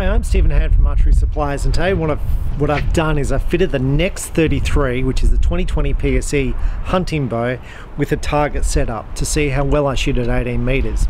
Hi, I'm Stephen Hand from Archery Supplies and today what I've, what I've done is I've fitted the NXT 33 which is the 2020 PSE hunting bow with a target setup to see how well I shoot at 18 meters.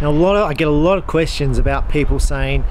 Now a lot of, I get a lot of questions about people saying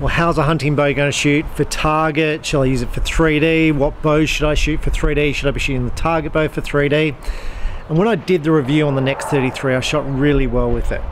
well how's a hunting bow going to shoot for target? Shall I use it for 3D what bow should I shoot for 3D should I be shooting the target bow for 3D and when I did the review on the NXT 33 I shot really well with it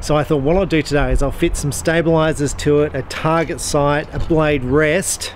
so I thought what I'll do today is I'll fit some stabilizers to it, a target sight, a blade rest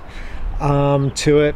um, to it,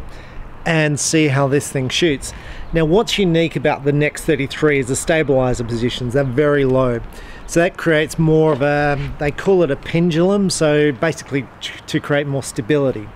and see how this thing shoots. Now what's unique about the NXT 33 is the stabilizer positions, they're very low. So that creates more of a, they call it a pendulum, so basically to create more stability.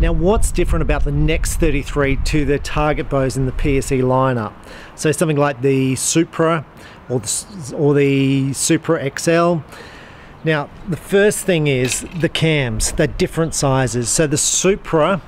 Now what's different about the NXT 33 to the target bows in the PSE lineup? So something like the Supra or the, or the Supra XL. Now the first thing is the cams, they're different sizes. So the Supra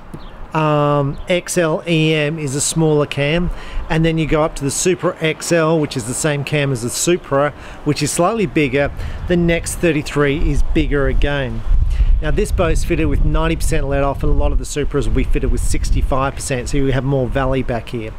um, XL EM is a smaller cam and then you go up to the Supra XL which is the same cam as the Supra which is slightly bigger. The NXT 33 is bigger again. Now this bow is fitted with 90% let off and a lot of the Supras will be fitted with 65% so you have more valley back here.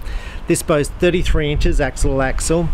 This boat's 33 inches axle to axle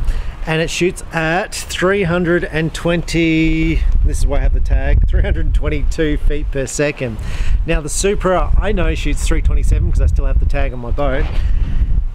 and it shoots at 320 this is why I have the tag 322 feet per second now the Supra I know shoots 327 because I still have the tag on my bow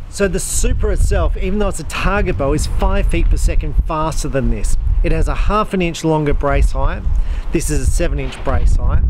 so the Supra itself even though it's a target bow is 5 feet per second faster than this it has a half an inch longer brace height this is a 7 inch brace height.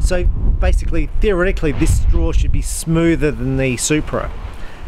So basically, theoretically, this draw should be smoother than the Supra.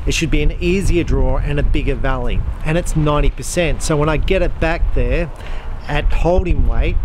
It should be an easier draw and a bigger valley. And it's 90%. So when I get it back there at holding weight,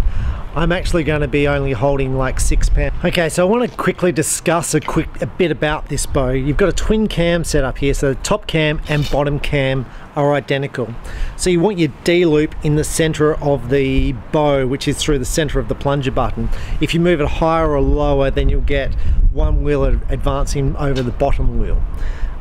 I'm actually going to be only holding like six pounds. Okay, so I want to quickly discuss a quick a bit about this bow. You've got a twin cam set up here, so the top cam and bottom cam are identical. So you want your D loop in the center of the bow, which is through the center of the plunger button. If you move it higher or lower, then you'll get one wheel advancing over the bottom wheel.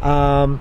Um,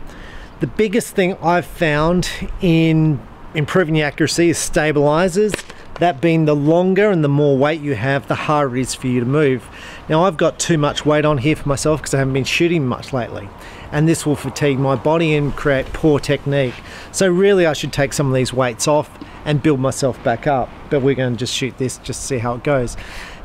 the biggest thing I've found in improving the accuracy is stabilizers that being the longer and the more weight you have, the harder it is for you to move. Now I've got too much weight on here for myself because I haven't been shooting much lately. And this will fatigue my body and create poor technique. So really I should take some of these weights off and build myself back up. But we're going to just shoot this just see how it goes.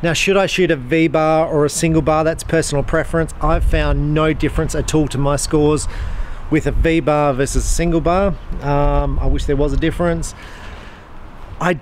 Now should I shoot a V-bar or a single bar, that's personal preference. I've found no difference at all to my scores with a V-bar versus a single bar. Um, I wish there was a difference. I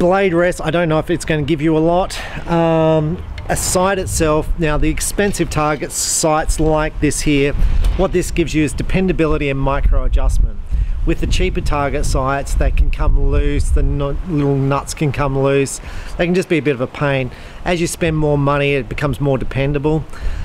blade rest I don't know if it's going to give you a lot. Um, a sight itself now the expensive target sights like this here what this gives you is dependability and micro adjustment. With the cheaper target sights they can come loose the little nuts can come loose. They can just be a bit of a pain. As you spend more money it becomes more dependable.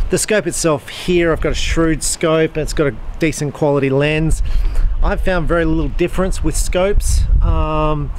The scope itself here I've got a shrewd scope and it's got a decent quality lens. I've found very little difference with scopes. Um,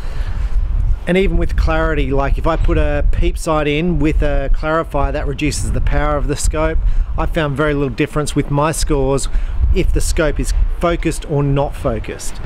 and even with clarity like if I put a peep sight in with a clarifier that reduces the power of the scope I found very little difference with my scores if the scope is focused or not focused.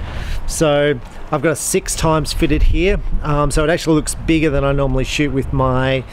So I've got a six times fitted here um, so it actually looks bigger than I normally shoot with my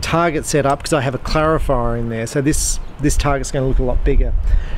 target setup because I have a clarifier in there. So this this target's going to look a lot bigger.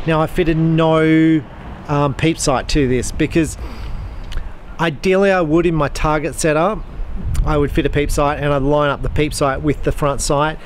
Now I fitted no um, peep sight to this because ideally I would in my target setup I would fit a peep sight and I'd line up the peep sight with the front sight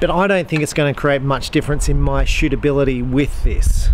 but I don't think it's going to create much difference in my shootability with this.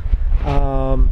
Um,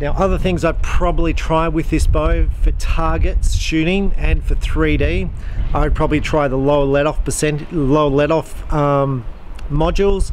now other things I'd probably try with this bow for targets shooting and for 3D I would probably try the lower let off percent low let off um, modules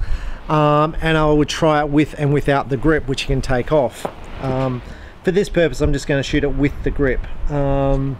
um, and I would try it with and without the grip which you can take off. Um, for this purpose I'm just going to shoot it with the grip. Um,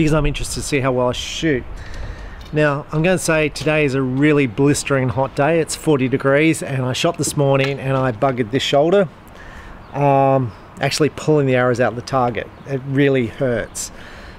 because I'm interested to see how well I shoot. Now, I'm going to say today is a really blistering hot day. It's 40 degrees and I shot this morning and I buggered this shoulder. Um, actually pulling the arrows out of the target. It really hurts.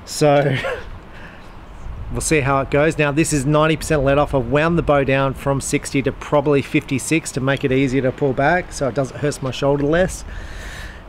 So we'll see how it goes. Now this is 90% let off. I've wound the bow down from 60 to probably 56 to make it easier to pull back so it doesn't hurt my shoulder less.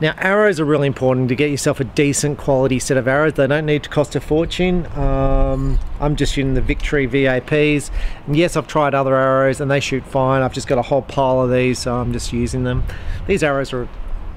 Now arrows are really important to get yourself a decent quality set of arrows. They don't need to cost a fortune. Um, I'm just using the Victory VAPs. And yes, I've tried other arrows and they shoot fine. I've just got a whole pile of these, so I'm just using them. These arrows are,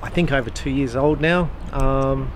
I think, over two years old now. Um,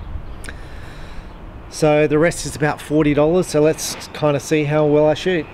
so the rest is about $40. So let's kind of see how well I shoot.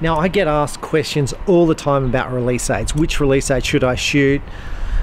Now I get asked questions all the time about release aids. Which release aid should I shoot?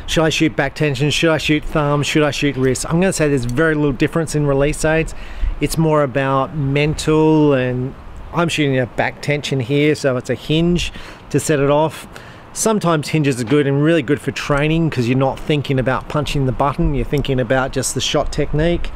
Should I shoot back tension? Should I shoot thumb? Should I shoot wrist? I'm going to say there's very little difference in release aids. It's more about mental and I'm shooting a back tension here so it's a hinge to set it off. Sometimes hinges are good and really good for training because you're not thinking about punching the button, you're thinking about just the shot technique.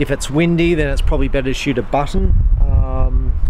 If it's windy then it's probably better to shoot a button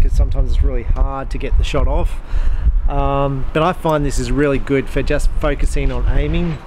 because sometimes it's really hard to get the shot off. Um, but I find this is really good for just focusing on aiming.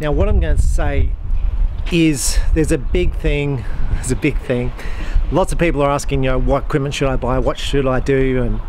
Now what I'm going to say is there's a big thing, there's a big thing lots of people are asking, you know, what equipment should I buy? What should I do? And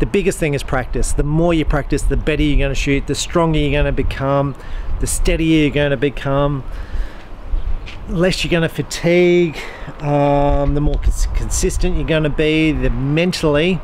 the biggest thing is practice. The more you practice, the better you're going to shoot, the stronger you're going to become, the steadier you're going to become, less you're going to fatigue, um, the more cons consistent you're going to be, the mentally.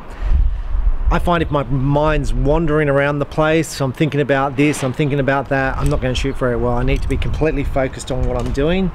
I find if my mind's wandering around the place, I'm thinking about this, I'm thinking about that, I'm not going to shoot very well. I need to be completely focused on what I'm doing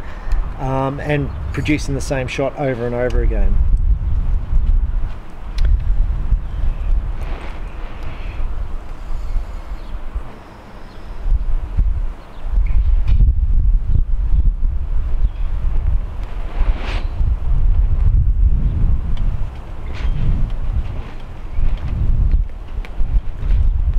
um, and producing the same shot over and over again.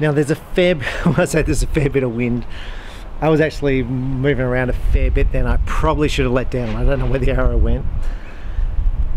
Now there's a fair, I say there's a fair bit of wind, I was actually moving around a fair bit then. I probably should have let down. I don't know where the arrow went.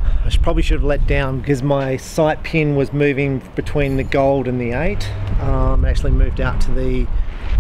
I probably should have let down because my sight pin was moving between the gold and the 8. Um, actually moved out to the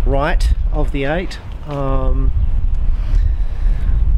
right of the 8. Um,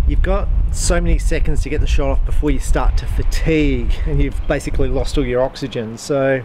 you've got so many seconds to get the shot off before you start to fatigue and you've basically lost all your oxygen. So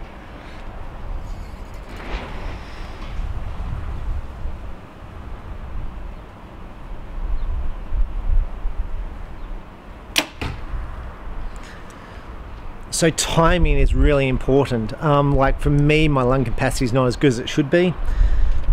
so timing is really important. Um, like for me, my lung capacity is not as good as it should be.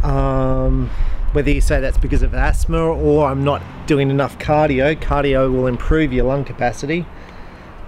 Um, whether you say that's because of asthma or I'm not doing enough cardio, cardio will improve your lung capacity.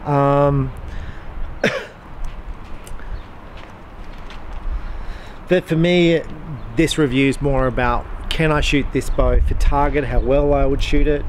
Um, but for me, this review is more about can I shoot this bow for target, how well I would shoot it,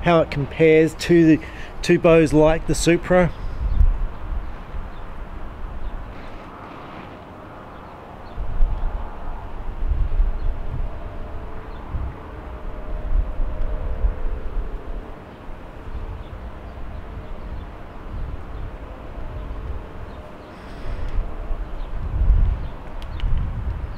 how it compares to the two bows like the Supra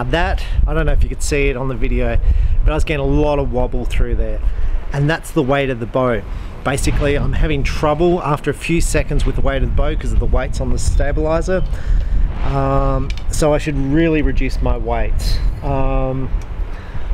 Now that, I don't know if you could see it on the video, but I was getting a lot of wobble through there. And that's the weight of the bow. Basically, I'm having trouble after a few seconds with the weight of the bow because of the weights on the stabilizer. Um, so I should really reduce my weight. Um,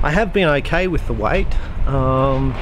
I have been okay with the weight. Um,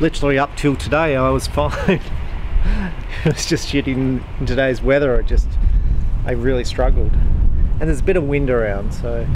literally up till today I was fine. it was just shooting in today's weather, it just, I really struggled and there's a bit of wind around so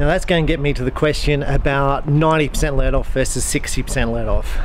Now that's going to get me to the question about 90% let off versus 60% let off.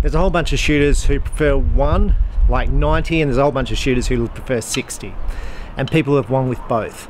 There's a whole bunch of shooters who prefer one, like 90, and there's a whole bunch of shooters who prefer 60. And people have won with both.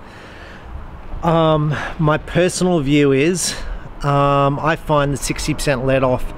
Um, my personal view is um, I find the 60% let off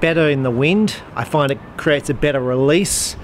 better in the wind. I find it creates a better release.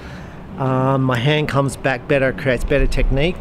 Um, my hand comes back better, creates better technique.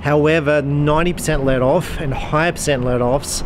However, 90% let off and higher percent let offs,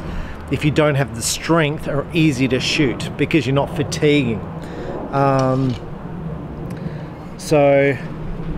if you don't have the strength, are easy to shoot because you're not fatiguing. Um, so,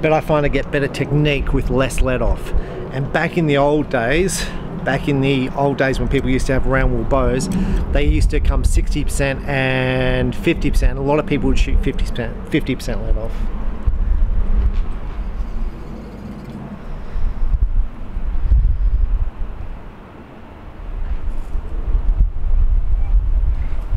but I find I get better technique with less let off. And back in the old days, back in the old days when people used to have round wool bows, they used to come 60% and 50%. A lot of people would shoot 50%, 50% let off.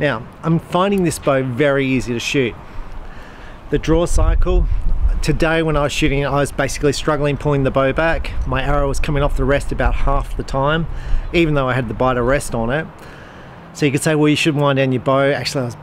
Now, I'm finding this bow very easy to shoot. The draw cycle, today when I was shooting I was basically struggling pulling the bow back. My arrow was coming off the rest about half the time, even though I had the biter rest on it. So you could say, well, you should wind down your bow. Actually, I was,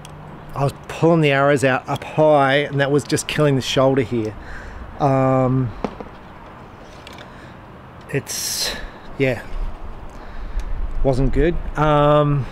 I was pulling the arrows out up high and that was just killing the shoulder here. Um, it's, yeah, wasn't good. Um,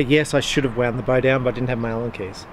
But yes, I should have wound the bow down, but I didn't have my Allen keys.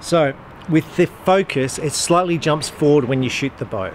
So with the focus, it slightly jumps forward when you shoot the bow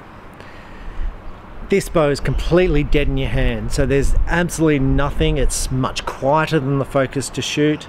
this bow is completely dead in your hand so there's absolutely nothing. It's much quieter than the focus to shoot.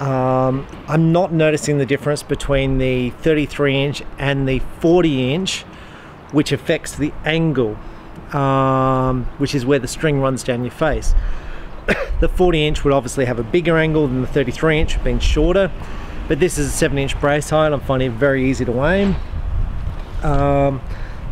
Um, I'm not noticing the difference between the 33 inch and the 40 inch which affects the angle um, which is where the string runs down your face. The 40 inch would obviously have a bigger angle than the 33 inch being shorter but this is a 7 inch brace height I'm finding it very easy to aim. Um,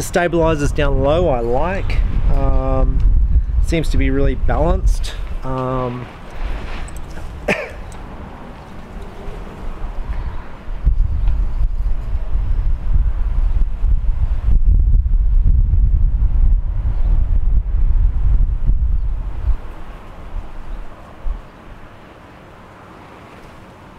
the stabilizers down low I like. Um, seems to be really balanced. Um,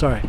sorry.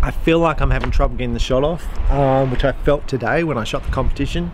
I feel like I'm having trouble getting the shot off, um, which I felt today when I shot the competition.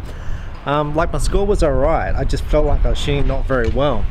Um, like my score was alright, I just felt like I was shooting not very well.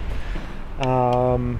Um,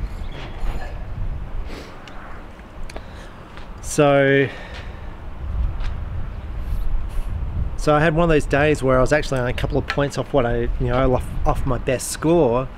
so So I had one of those days where I was actually on a couple of points off what I, you know, off, off my best score,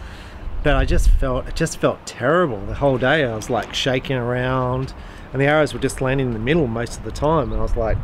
but I just felt, it just felt terrible the whole day. I was like shaking around and the arrows were just landing in the middle most of the time. And I was like,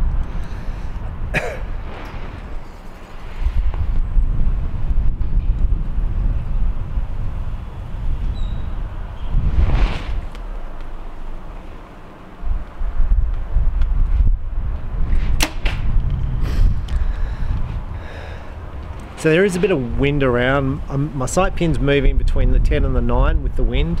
So there is a bit of wind around. Um, my sight pin's moving between the 10 and the 9 with the wind.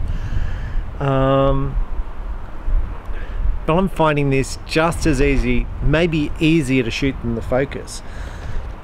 Um, but I'm finding this just as easy, maybe easier to shoot than the focus.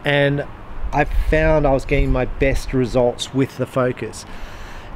And I found I was getting my best results with the focus.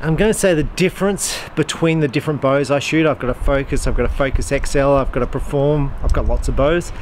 I'm going to say the difference between the different bows I shoot. I've got a Focus, I've got a Focus XL, I've got a Perform, I've got lots of bows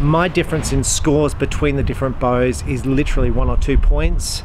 my difference in scores between the different bows is literally one or two points.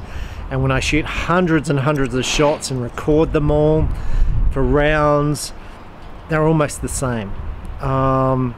And when I shoot hundreds and hundreds of shots and record them all for rounds they're almost the same. Um,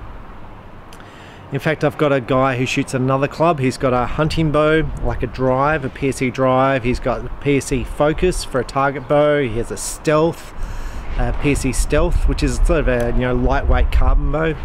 in fact I've got a guy who shoots another club. He's got a hunting bow like a drive a PSE drive. He's got a PSE focus for a target bow. He has a stealth a PSE stealth which is sort of a you know lightweight carbon bow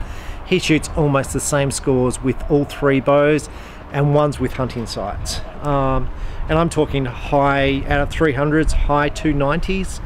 he shoots almost the same scores with all three bows and ones with hunting sights. Um, and I'm talking high out of 300s, high 290s,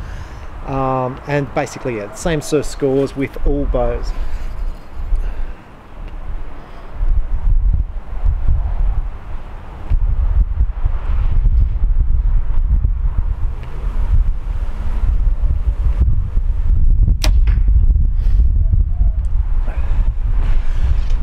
um, and basically yeah, same sort of scores with all bows.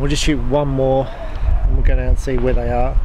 We'll just shoot one more and we'll go down and see where they are.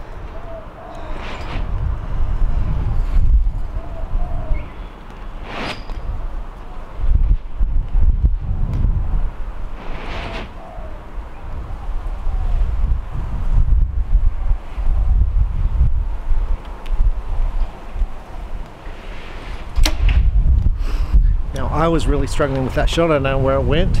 I was really struggling with that shot. I don't know where it went.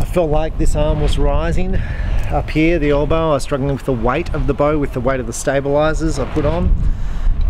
I felt like this arm was rising up here, the elbow. I was struggling with the weight of the bow, with the weight of the stabilizers I put on.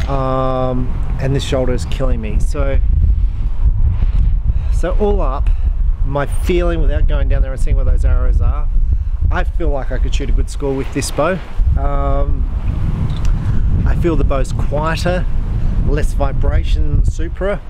Um, and this shoulder is killing me. So, so all up, my feeling without going down there and seeing where those arrows are, I feel like I could shoot a good score with this bow. Um, I feel the bow's quieter, less vibration Supra.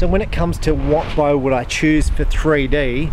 So when it comes to what bow would I choose for 3D,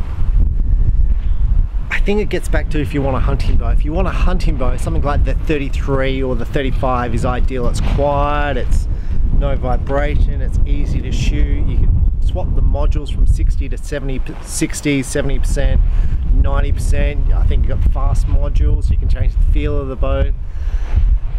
I think it gets back to if you want a hunting bow. If you want a hunting bow, something like the 33 or the 35 is ideal. It's quiet, it's no vibration, it's easy to shoot. You can swap the modules from 60 to 70, 60, 70%, 90%. I think you've got fast modules, you can change the feel of the bow.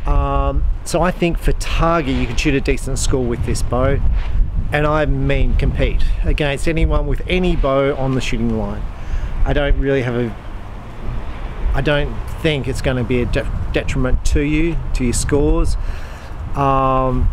Um, so I think for target, you can shoot a decent score with this bow and I mean compete against anyone with any bow on the shooting line. I don't really have a I don't think it's going to be a de detriment to you, to your scores. Um,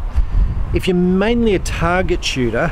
if you're mainly a target shooter,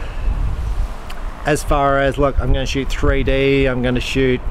as far as look, I'm going to shoot 3D, I'm going to shoot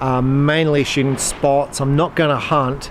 um, mainly shooting spots, I'm not going to hunt,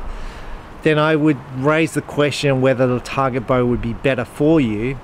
then I would raise the question whether the target bow would be better for you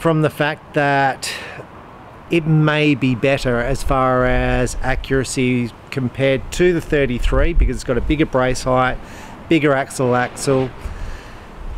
from the fact that it may be better as far as accuracy compared to the 33 because it's got a bigger brace height, bigger axle axle.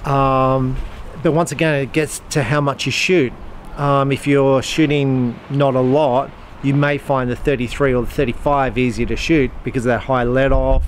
Um, but once again, it gets to how much you shoot. Um, if you're shooting not a lot, you may find the 33 or the 35 easier to shoot because of that high let off,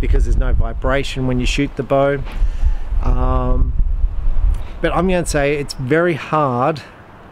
because there's no vibration when you shoot the bow. Um, but I'm going to say it's very hard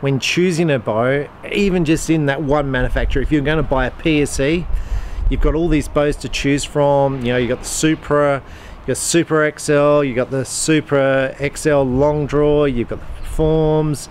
when choosing a bow, even just in that one manufacturer. If you're going to buy a PSE, you've got all these bows to choose from. You know, you got the Supra, you got Supra XL, you've got the Supra XL long draw, you've got the forms,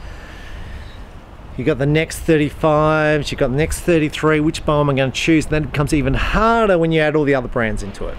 you've got the NXT 35s, you've got the NXT 33. Which bow am I going to choose? And then it becomes even harder when you add all the other brands into it.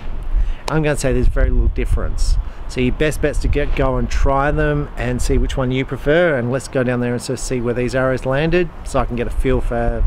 I'm going to say there's very little difference. So your best bet's to get go and try them and see which one you prefer and let's go down there and so see where these arrows landed so I can get a feel for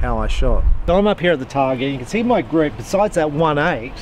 how I shot. So I'm up here at the target, you can see my group, besides that 1.8,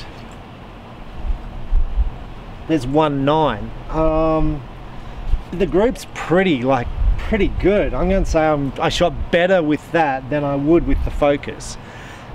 there's 1.9. Um, the group's pretty, like, pretty good. I'm going to say I'm, I shot better with that than I would with the Focus.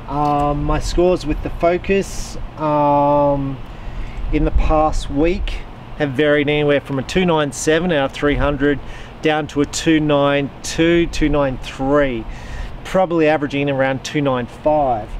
Um, my scores with the Focus um, in the past week have varied anywhere from a 297 out of 300 down to a 292, 293, probably averaging around 295.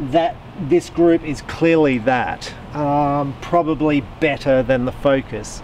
That this group is clearly that, um, probably better than the Focus.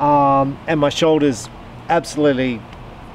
Um, and my shoulders absolutely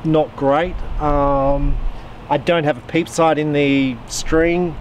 not great. Um, I don't have a peep sight in the string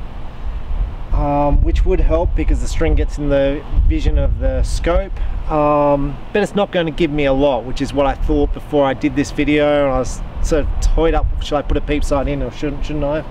um, which would help because the string gets in the vision of the scope. Um, but it's not going to give me a lot which is what I thought before I did this video. And I was sort of toyed up should I put a peep sight in or shouldn't, shouldn't I?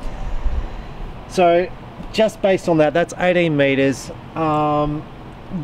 So just based on that that's 18 meters. Um,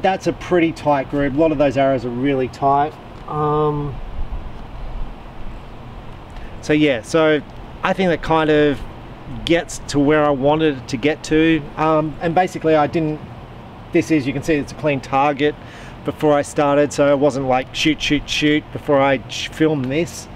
that's a pretty tight group a lot of those arrows are really tight. Um, so yeah so I think that kind of gets to where I wanted it to get to um, and basically I didn't this is, you can see it's a clean target before I started, so it wasn't like shoot, shoot, shoot before I filmed this.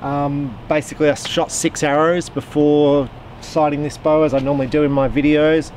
Um, basically I shot six arrows before sighting this bow as I normally do in my videos.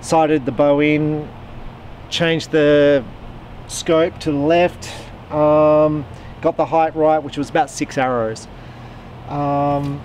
Sighted the bow in, changed the scope to the left, um, got the height right, which was about six arrows. Um,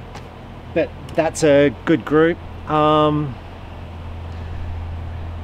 that's a good group. Um,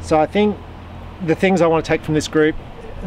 so I think the things I want to take from this group,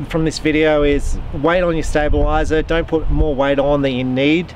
from this video is weight on your stabilizer. Don't put more weight on than you need.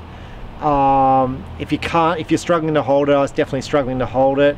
Um, if you can't, if you're struggling to hold it, I was definitely struggling to hold it.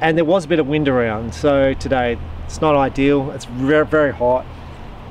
And there was a bit of wind around, so today it's not ideal. It's very, very hot.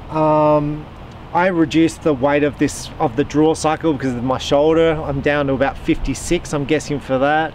Um, I reduced the weight of this of the draw cycle because of my shoulder. I'm down to about 56. I'm guessing for that.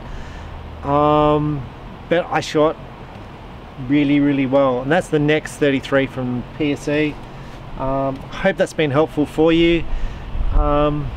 Um, but I shot really, really well, and that's the NXT 33 from PSE. Um, hope that's been helpful for you. Um,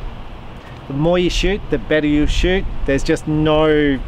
the more you shoot, the better you shoot. There's just no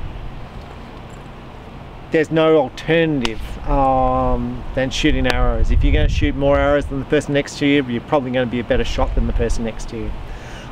there's no alternative um, than shooting arrows. If you're going to shoot more arrows than the person next to you, you're probably going to be a better shot than the person next to you.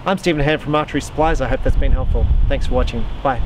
I'm Stephen Hand from Archery Supplies. I hope that's been helpful. Thanks for watching. Bye.